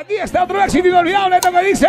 Aquí está otro éxito inolvidable, esto que dice.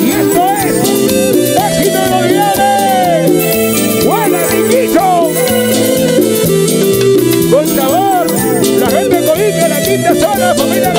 Y esto es éxito inolvidable. Guarda riquito. Con sabor, la gente de Colique, la quinta zona, familia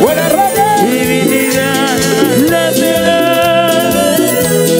Buena la te da,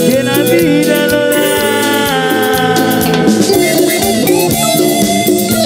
quien la da.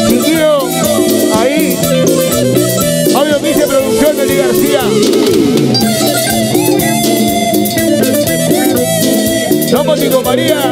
Mi tío, ahí, Fabio Viceproducción, Eli García. Somos Tico María.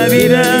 la vida.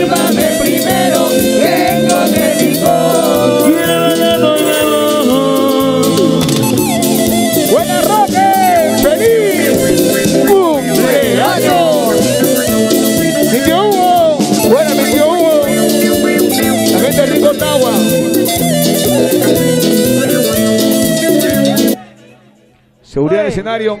Escenario.